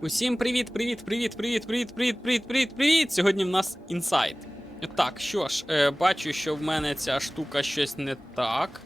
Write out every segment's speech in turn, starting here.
Усім привіт, привіт, привіт, привіт, привіт, привіт, привіт, привіт, привіт! Сьогодні в нас інсайт. Так, що ж, е, бачу, що в мене ця штука щось не так.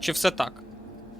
Чи все так?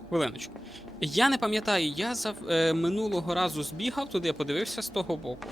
Хвилиночку. Я не пам'ятаю, я за е, минулого разу збігав туди, подивився з того боку.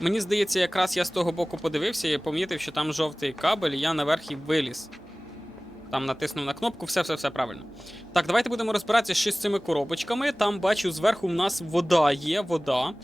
Мені здається, якраз я з того боку подивився і помітив, що там жовтий кабель, і я наверх і виліз. Там натиснув на кнопку, все, все, все правильно. Так, давайте будемо розбиратися ще з цими коробочками. Там бачу, зверху в нас вода є, вода.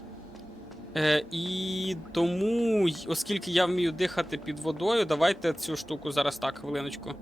Е, і тому, оскільки я вмію дихати під водою, давайте цю штуку зараз так, хвилиночку.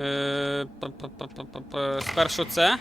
Е. Спершу це.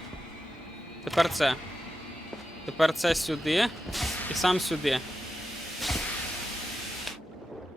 Тепер це. Тепер це сюди. І сам сюди.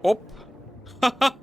Оп. Ха-ха-ха!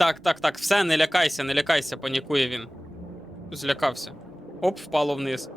Так, так, так, все, не лякайся, не лякайся, панікує він. Злякався. Оп, впало вниз.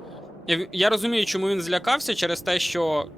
Я, я розумію, чому він злякався через те, що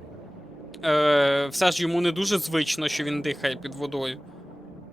е, все ж йому не дуже звично, що він дихає під водою.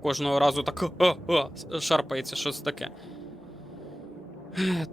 Кожного разу так а, а, шарпається, що це таке.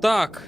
Так.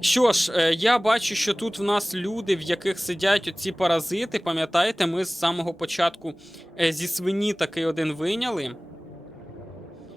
Що ж, е, я бачу, що тут в нас люди, в яких сидять оці паразити. Пам'ятаєте, ми з самого початку е, зі свині такий один вийняли.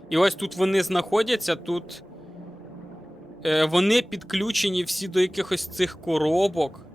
І ось тут вони знаходяться, тут е, вони підключені всі до якихось цих коробок.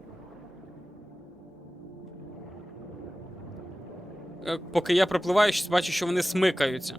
Е, поки я пропливаю, щось бачу, що вони смикаються.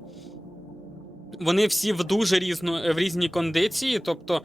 Вони всі в дуже різно, в різній кондиції, тобто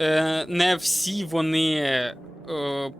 е, не всі вони е,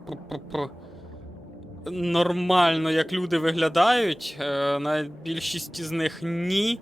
пр-пр-пр, нормально, як люди виглядають. Е, навіть більшість з них ні.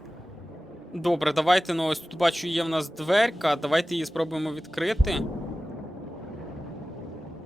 Добре, давайте, ну ось тут бачу, є в нас дверка. Давайте її спробуємо відкрити.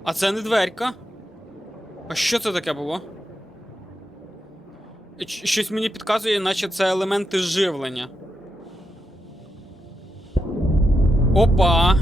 А це не дверка. А що це таке було? Щось мені підказує, наче це елементи живлення. Опа.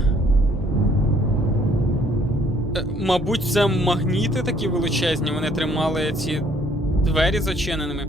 Е, Мабуть, це магніти такі величезні, вони тримали ці двері зачиненими.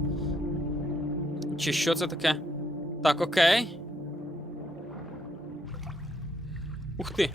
Чи що це таке? Так, окей. Ух ти.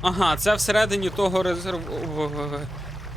Ага, це всередині того резерву.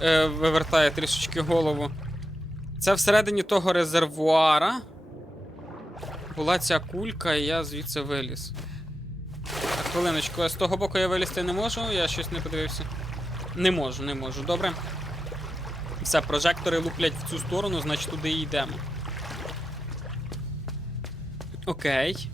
Е, вивертає трішечки голову. Це всередині того резервуара. Була ця кулька, і я звідси виліз. Так, хвилиночку, з того боку я вилізти не можу, я щось не подивився. Не можу, не можу, добре. Все, прожектори луплять в цю сторону, значить туди і йдемо. Окей.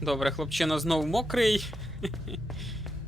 Добре, хлопчина знов мокрий.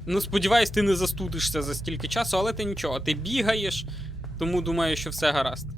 ну, сподіваюсь, ти не застудишся за стільки часу, але ти нічого, ти бігаєш, тому думаю, що все гаразд.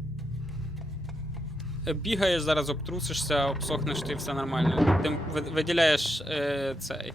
Бігаєш, зараз обтрусишся, обсохнеш ти все нормально. Ти виділяєш е, цей.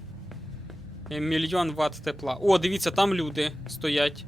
е, Мільйон ватт тепла. О, дивіться, там люди стоять.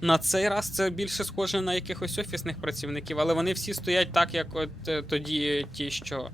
На цей раз це більше схоже на якихось офісних працівників, але вони всі стоять так, як от е, тоді ті, що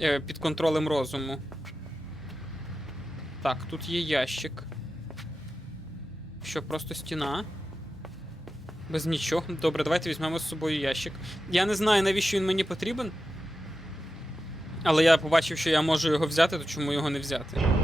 е, під контролем розуму. Так, тут є ящик. Що, просто стіна? Без нічого. Добре, давайте візьмемо з собою ящик. Я не знаю, навіщо він мені потрібен. Але я побачив, що я можу його взяти, то чому його не взяти?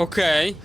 Окей.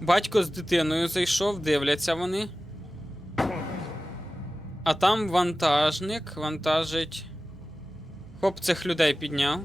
Батько з дитиною зайшов, дивляться вони. А там вантажник вантажить. Хоп, цих людей підняв.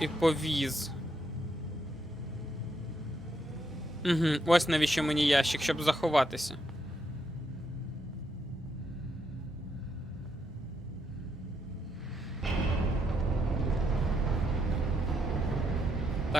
І повіз. Угу, ось навіщо мені ящик, щоб заховатися.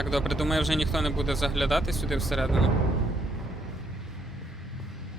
Так, добре, думаю, вже ніхто не буде заглядати сюди всередину.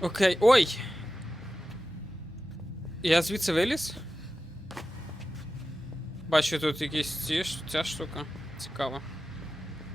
Окей. Ой! Я звідси виліз? Бачу тут якісь ці, ця штука. Цікаво.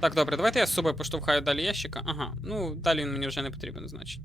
Так, добре, давайте я з собою поштовхаю далі ящика. Ага, ну далі він мені вже не потрібен, значить.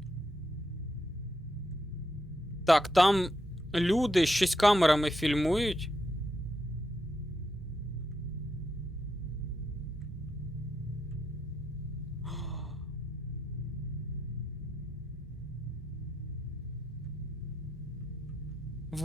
Так, там люди щось камерами фільмують.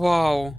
Вау.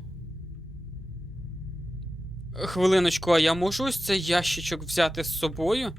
Хвилиночку, а я можу ось цей ящичок взяти з собою?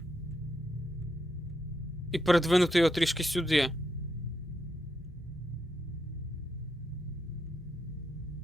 І передвинути його трішки сюди.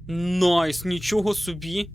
Найс, нічого собі.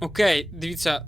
Окей, дивіться.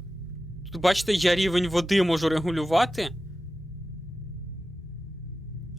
Тут бачите, я рівень води можу регулювати.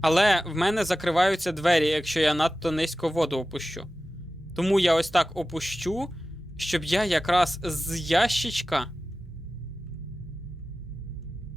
Але в мене закриваються двері, якщо я надто низько воду опущу. Тому я ось так опущу, щоб я якраз з ящичка.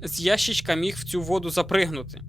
З ящичка міг в цю воду запригнути.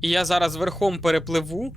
І я зараз верхом перепливу.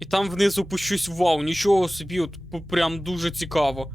І там внизу пущусь вау, нічого собі, от прям дуже цікаво.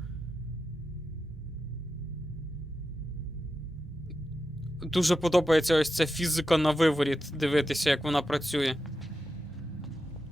Дуже подобається ось ця фізика на виворіт, дивитися, як вона працює.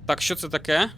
Так, що це таке?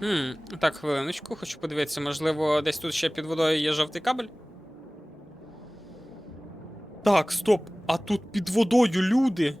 Хм, так, хвилиночку, хочу подивитися, можливо, десь тут ще під водою є жовтий кабель. Так, стоп. А тут під водою люди.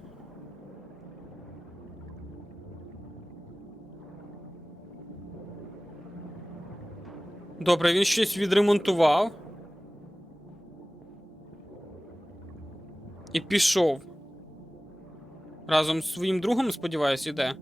Добре, він щось відремонтував. І пішов. Разом з своїм другом, сподіваюсь, іде.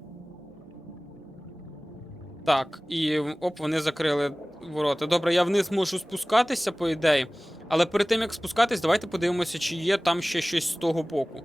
Так, і оп, вони закрили ворота. Добре, я вниз можу спускатися, по ідеї. Але перед тим як спускатись, давайте подивимося, чи є там ще щось з того боку.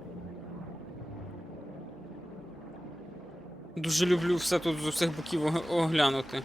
Дуже люблю все тут з усіх боків оглянути.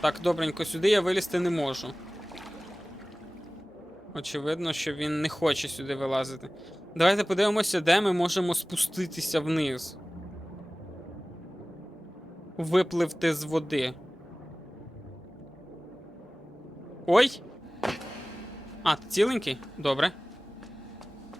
Так, добренько, сюди я вилізти не можу. Очевидно, що він не хоче сюди вилазити. Давайте подивимося, де ми можемо спуститися вниз. Випливти з води. Ой! А, ціленький? Добре.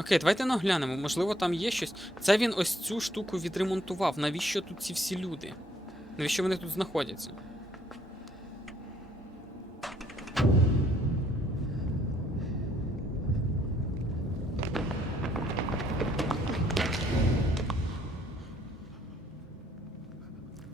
Окей, давайте наглянемо. Можливо, там є щось. Це він ось цю штуку відремонтував. Навіщо тут ці всі люди? Навіщо вони тут знаходяться?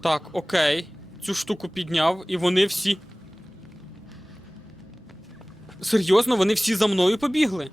Так, окей. Цю штуку підняв, і вони всі. Серйозно, вони всі за мною побігли.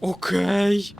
Окей.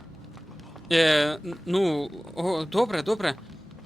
Е, ну, о, добре, добре.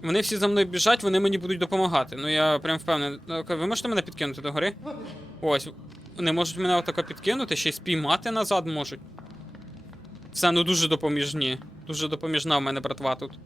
Вони всі за мною біжать, вони мені будуть допомагати. Ну я прям впевнений. Ну, Ви можете мене підкинути до гори? Ось. Вони можуть мене отако підкинути, ще й спіймати назад можуть. Все, ну дуже допоміжні. Дуже допоміжна в мене братва тут.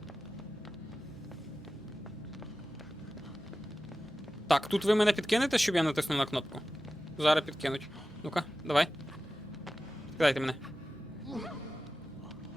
Так, тут ви мене підкинете, щоб я натиснув на кнопку. Зараз підкинуть. Ну-ка, давай. Кидайте мене.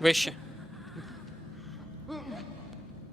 Вище.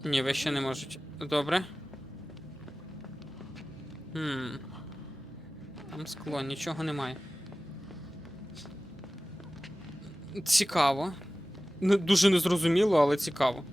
Ні, вище не можуть. Добре. Хм. Там скло, нічого немає. Цікаво. Дуже незрозуміло, але цікаво.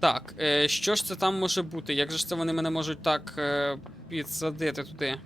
Так, е, що ж це там може бути? Як же ж це вони мене можуть так е, підсадити туди?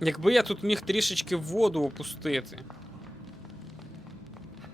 Якби я тут міг трішечки воду опустити,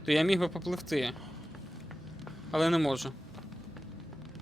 то я міг би попливти. Але не можу.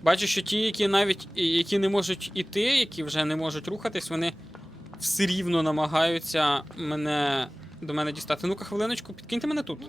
Бачу, що ті, які навіть які не можуть іти, які вже не можуть рухатись, вони все рівно намагаються мене до мене дістати. Ну-ка, хвилиночку, підкиньте мене тут.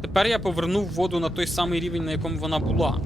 Тепер я повернув воду на той самий рівень, на якому вона була.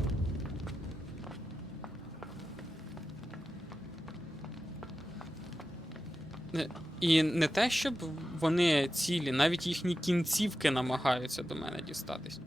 І не те, щоб вони цілі, навіть їхні кінцівки намагаються до мене дістатись.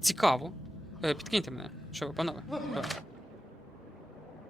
Цікаво. Е, підкиньте мене. Що ви, панове?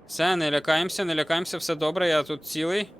Все, не лякаємося, не лякаємося, все добре, я тут цілий.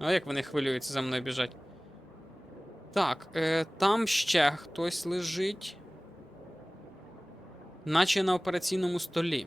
А як вони хвилюються за мною біжать? Так, е, там ще хтось лежить. Наче на операційному столі.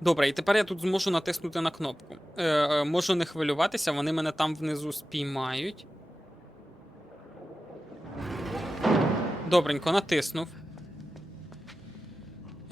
Добре, і тепер я тут зможу натиснути на кнопку. Е, е, Можу не хвилюватися, вони мене там внизу спіймають. Добренько, натиснув.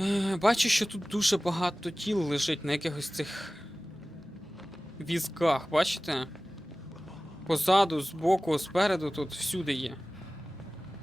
Е, Бачу, що тут дуже багато тіл лежить на якихось цих візках, бачите? Позаду, збоку, спереду, тут всюди є.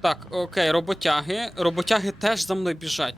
Так, окей, роботяги. Роботяги теж за мною біжать.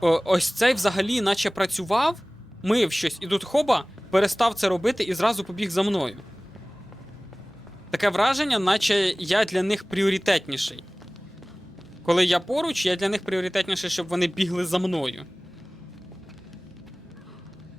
О, ось цей взагалі наче працював, мив щось, і тут хоба перестав це робити і зразу побіг за мною. Таке враження, наче я для них пріоритетніший. Коли я поруч, я для них пріоритетніший, щоб вони бігли за мною.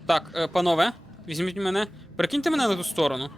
Так, е, панове, візьміть мене. Перекиньте мене на ту сторону.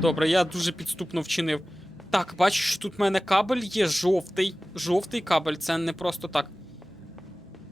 Добре, я дуже підступно вчинив. Так, бачу, що тут в мене кабель є жовтий. Жовтий кабель, це не просто так.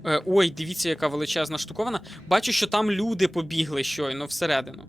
Е, ой, дивіться, яка величезна штуковина. Бачу, що там люди побігли щойно всередину.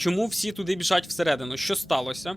Чому всі туди біжать всередину? Що сталося?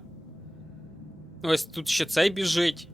Ось тут ще цей біжить.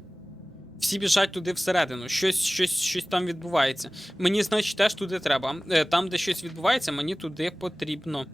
Всі біжать туди всередину. Щось, щось, щось там відбувається. Мені, значить, теж туди треба. Е, Там, де щось відбувається, мені туди потрібно.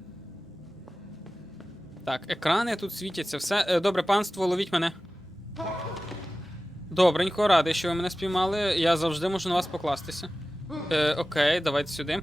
Так, екрани тут світяться, все. Е, Добре, панство, ловіть мене. Добренько, радий, що ви мене спіймали. Я завжди можу на вас покластися. Е, окей, давайте сюди.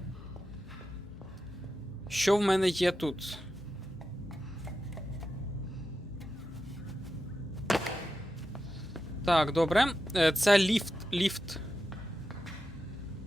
Що в мене є тут? Так, добре. Е, Це ліфт. Ліфт.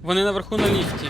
Вони наверху на ліфті.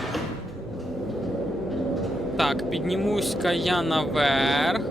Так, піднімусь-ка я наверх.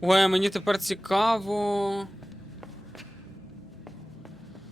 Ой, мені тепер цікаво.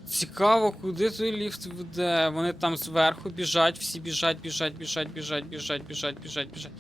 Цікаво, куди той ліфт веде. Вони там зверху біжать, всі біжать, біжать, біжать, біжать, біжать, біжать, біжать, біжать.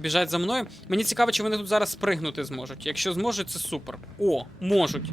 Біжать за мною. Мені цікаво, чи вони тут зараз спригнути зможуть. Якщо зможуть, це супер. О, можуть.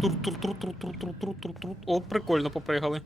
Тур-тур-тур-тур-тур-тур-тур-тур. О, прикольно попригали.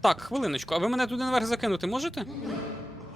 Так, хвилиночку, а ви мене туди наверх закинути можете?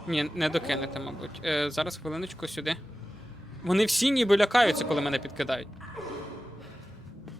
Ні, не докинете, мабуть. Е, зараз хвилиночку сюди. Вони всі ніби лякаються, коли мене підкидають.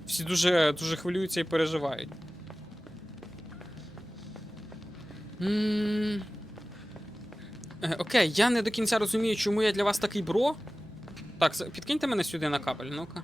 Всі дуже, дуже хвилюються і переживають. Окей, я не до кінця розумію, чому я для вас такий бро. Так, підкиньте мене сюди на кабель, ну-ка.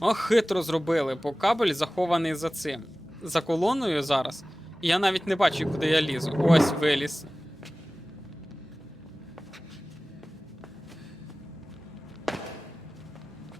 О, хитро зробили, бо кабель захований за цим. За колоною зараз. І я навіть не бачу, куди я лізу. Ось виліз.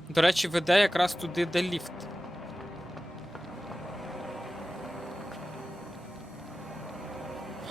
До речі, веде якраз туди, де ліфт.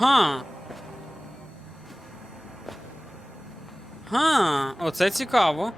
Ха. Ха, оце цікаво.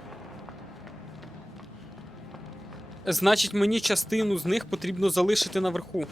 Значить, мені частину з них потрібно залишити наверху.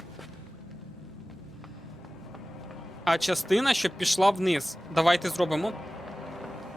А частина, щоб пішла вниз. Давайте зробимо.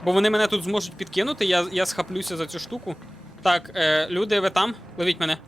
Бо вони мене тут зможуть підкинути, я, я схаплюся за цю штуку. Так, е, люди, ви там? Ловіть мене.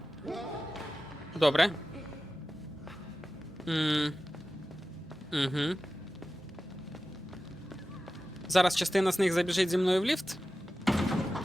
Добре. Угу. Зараз частина з них забіжить зі мною в ліфт.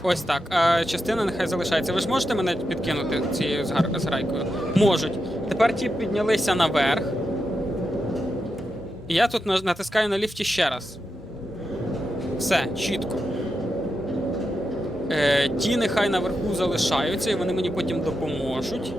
Ось так. А частина нехай залишається. Ви ж можете мене підкинути цією зграйкою? Можуть. Тепер ті піднялися наверх. І я тут натискаю на ліфті ще раз. Все, чітко. Е, ті нехай наверху залишаються, і вони мені потім допоможуть.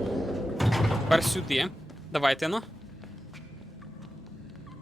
Тепер сюди. Давайте ну.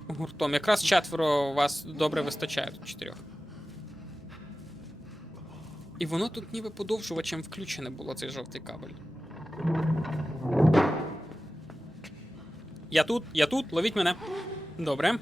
Гуртом. Якраз четверо вас добре вистачає тут чотирьох. І воно тут ніби подовжувачем включене було цей жовтий кабель. Я тут, я тут, ловіть мене. Добре.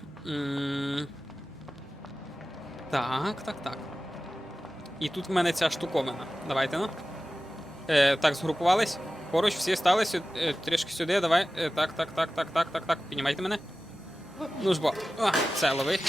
Так, так, так. І тут в мене ця штуковина. Давайте ну. Е, так, згрупувались. Поруч всі стали сю... е, трішки сюди, давай. Е, так, так, так, так, так, так, так. Піднімайте мене. Ну ж бо. А, це лови.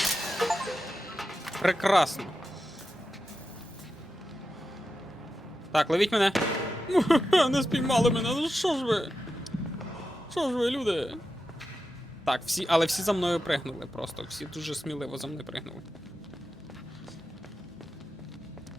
Прекрасно. Так, ловіть мене. Не спіймали мене. Ну що ж ви? Що ж ви, люди? Так, всі, але всі за мною пригнули просто. Всі дуже сміливо за мною пригнули.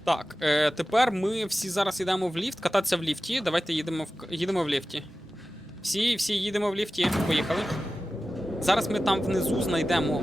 Так, е, тепер ми всі зараз йдемо в ліфт, кататися в ліфті. Давайте їдемо в, їдемо в ліфті. Всі, всі їдемо в ліфті. Поїхали. Зараз ми там внизу знайдемо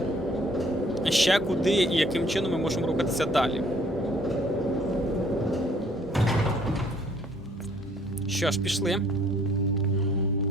ще куди і яким чином ми можемо рухатися далі. Що ж, пішли.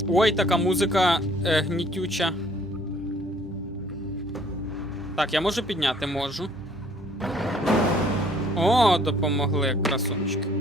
Ой, така музика е, гнітюча. Так, я можу підняти, можу. О, допомогли, красунчики.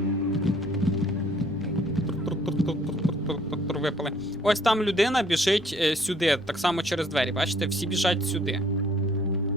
Випали. Ось там людина біжить е, сюди, так само через двері. Бачите, всі біжать сюди.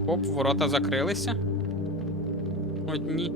Оп, ворота закрилися. Одні.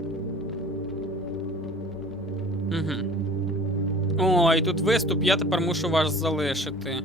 Угу. Ой, тут виступ, я тепер мушу вас залишити.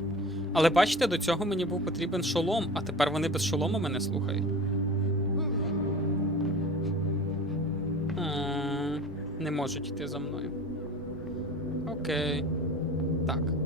Але бачите, до цього мені був потрібен шолом, а тепер вони без шолома мене слухають. Не можуть йти за мною. Окей. Так.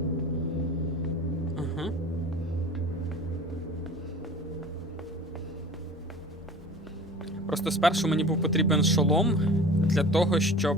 Просто спершу мені був потрібен шолом для того, щоб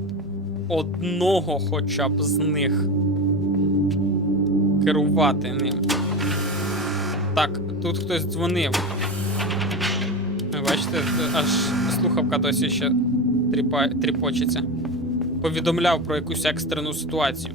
одного хоча б з них керувати ним. Так, тут хтось дзвонив. Бачите, аж слухавка досі ще тріпа... тріпочеться. Повідомляв про якусь екстрену ситуацію.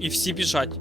І всі біжать.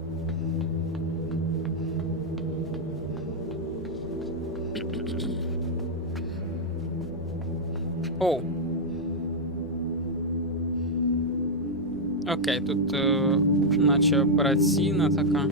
Окей, тут е, наче операційна така.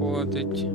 Ходить.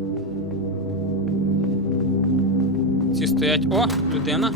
Ці стоять. О, людина.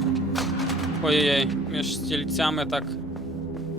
Ой-ой-ой, між стільцями так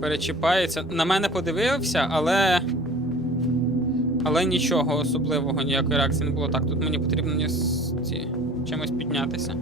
перечіпається. На мене подивився, але. Але нічого особливого, ніякої реакції не було. Так, тут мені потрібно ні ці, чимось піднятися.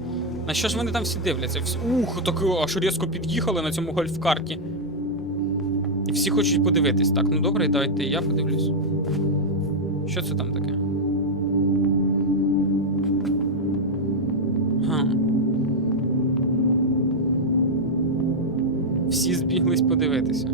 На що ж вони там всі дивляться? Всі... Ух, так аж різко під'їхали на цьому гольф-карті. І всі хочуть подивитись. Так, ну добре, давайте я подивлюсь. Що це там таке? Га. Всі збіглись подивитися.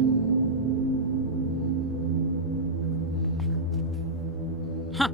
Ха.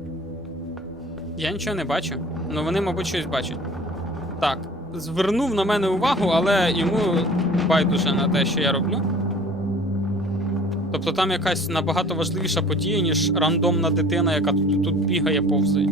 Я нічого не бачу. Ну вони, мабуть, щось бачать. Так, звернув на мене увагу, але йому байдуже на те, що я роблю. Тобто там якась набагато важливіша подія, ніж рандомна дитина, яка тут, тут бігає повзає.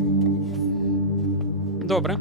Добре.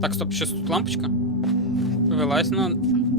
Так, стоп, щось тут лампочка. Вилазь на,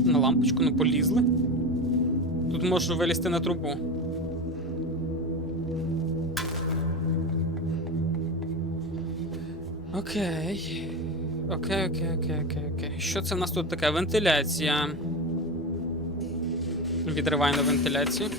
на лампочку, ну полізли. Тут можу вилізти на трубу. Окей. Окей, окей, окей, окей, окей. Що це в нас тут таке? Вентиляція. Відривай на вентиляцію.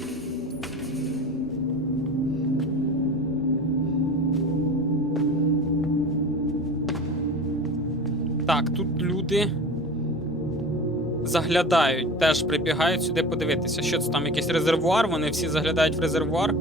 Так, тут люди заглядають, теж прибігають сюди подивитися. Що це там, якийсь резервуар? Вони всі заглядають в резервуар.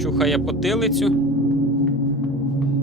Чухає потилицю.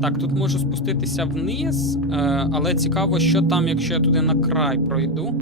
Так, тут можу спуститися вниз, е, але цікаво, що там, якщо я туди на край пройду.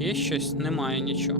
Є щось? Немає нічого.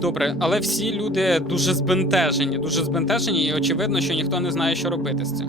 Добре, але всі люди дуже збентежені, дуже збентежені, і очевидно, що ніхто не знає, що робити з цим.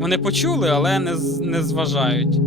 Вони почули, але не, не зважають.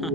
Ха.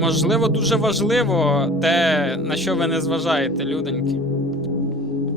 Можливо, дуже важливо те, на що ви не зважаєте, люденьки.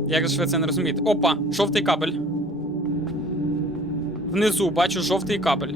Як ж ви це не розумієте? Опа, жовтий кабель. Внизу бачу жовтий кабель.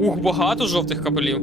Ух, багато жовтих кабелів.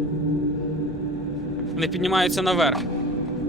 Вони піднімаються наверх.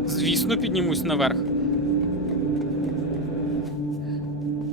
Звісно, піднімусь наверх.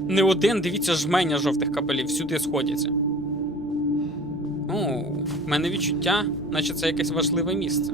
Не один, дивіться, жменя жовтих кабелів, сюди сходяться. О, в мене відчуття, наче це якесь важливе місце.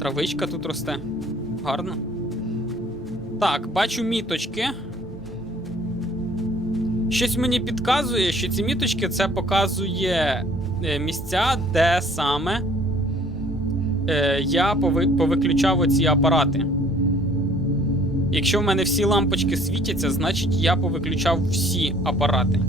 Травичка тут росте. Гарно. Так, бачу міточки. Щось мені підказує, що ці міточки це показує е, місця, де саме е, я повиключав оці апарати. Якщо в мене всі лампочки світяться, значить я повиключав всі апарати.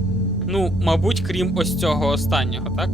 Ну, мабуть, крім ось цього останнього, так?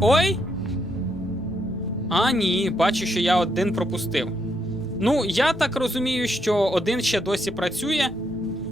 Ой! А, ні, бачу, що я один пропустив. Ну, я так розумію, що один ще досі працює.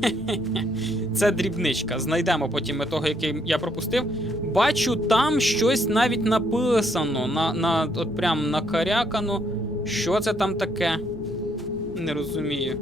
Це дрібничка. Знайдемо потім ми того, який я пропустив. Бачу, там щось навіть написано. На, на, от прям накарякано. Що це там таке? Не розумію.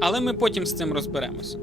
Але ми потім з цим розберемося.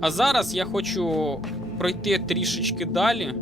А зараз я хочу пройти трішечки далі.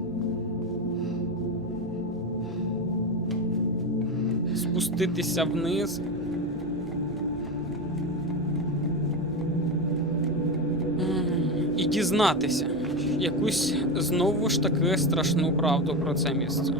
Спуститися вниз. Дізнатися якусь знову ж таки страшну правду про це місце.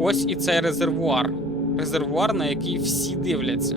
Ось і цей резервуар. Резервуар, на який всі дивляться.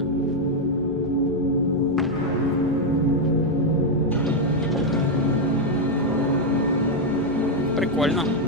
Прикольно.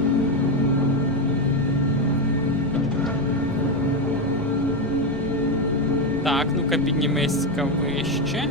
Ну-ка вище.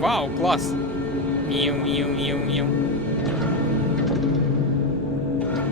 Вау, клас! Міу, міу, міу, міу.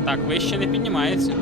Так, вище не піднімається.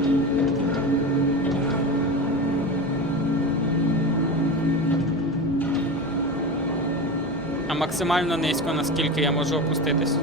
А максимально низько, наскільки я можу опуститись.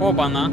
Обана.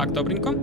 Так, добренько.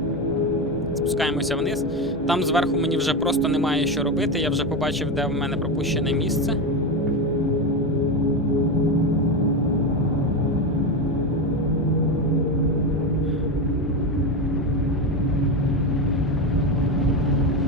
Спускаємося вниз. Там зверху мені вже просто немає що робити. Я вже побачив, де в мене пропущене місце.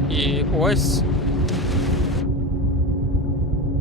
І ось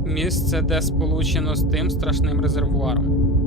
місце, де сполучено з тим страшним резервуаром.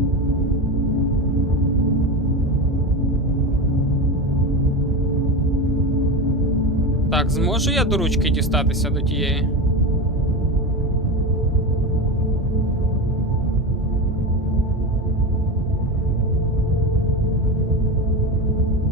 Так, зможу я до ручки дістатися до тієї?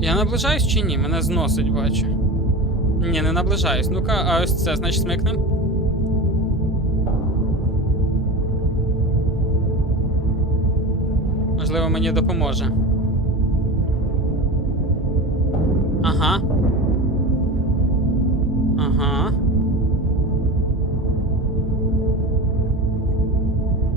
Я наближаюсь чи ні? Мене зносить, бачу. Ні, не наближаюсь. Ну-ка, а ось це, значить, смикнем. Можливо, мені допоможе. Ага.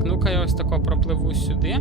Так, ну-ка я ось тако пропливу сюди.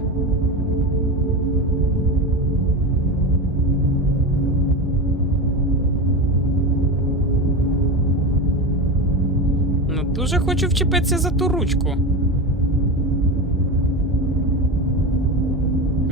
Ну, дуже хочу вчепитися за ту ручку.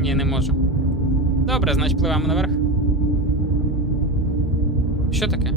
Ні, не можу. Добре, значить пливемо наверх. Що таке?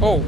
Оу.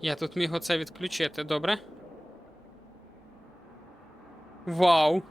Я тут міг оце відключити, добре? Вау!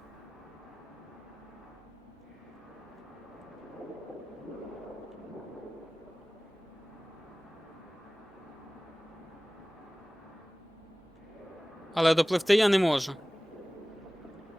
Але допливти я не можу.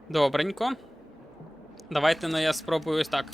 Добренько. Давайте ну я спробую ось так.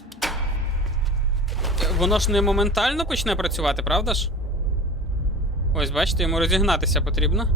Воно ж не моментально почне працювати, правда ж? Ось, бачите, йому розігнатися потрібно.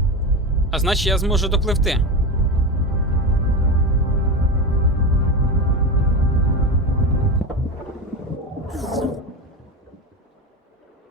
А значить я зможу допливти.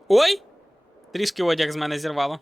Ой! Трішки одяг з мене зірвало.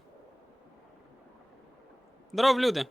Здоров, люди.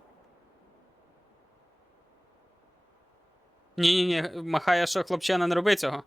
Ні-ні-ні, махає, що хлопчина не роби цього.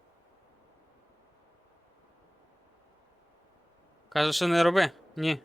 Каже, що не роби. Ні.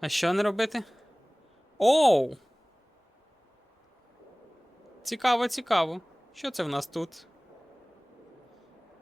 А що не робити? Оу! Цікаво, цікаво. Що це в нас тут?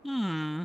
Хм.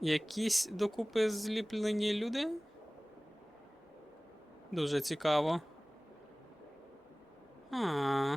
Якісь докупи зліплені люди? Дуже цікаво. А.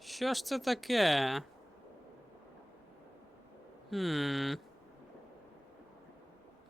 Що ж це таке? Хм.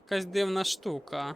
Якась дивна штука.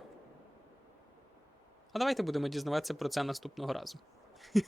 А давайте будемо дізнаватися про це наступного разу.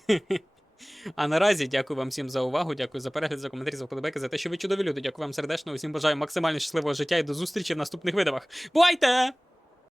А наразі дякую вам всім за увагу, дякую за перегляд, за коментарі, за вподобайки, за те, що ви чудові люди. Дякую вам сердечно. Усім бажаю максимально щасливого життя і до зустрічі в наступних видавах. Бувайте!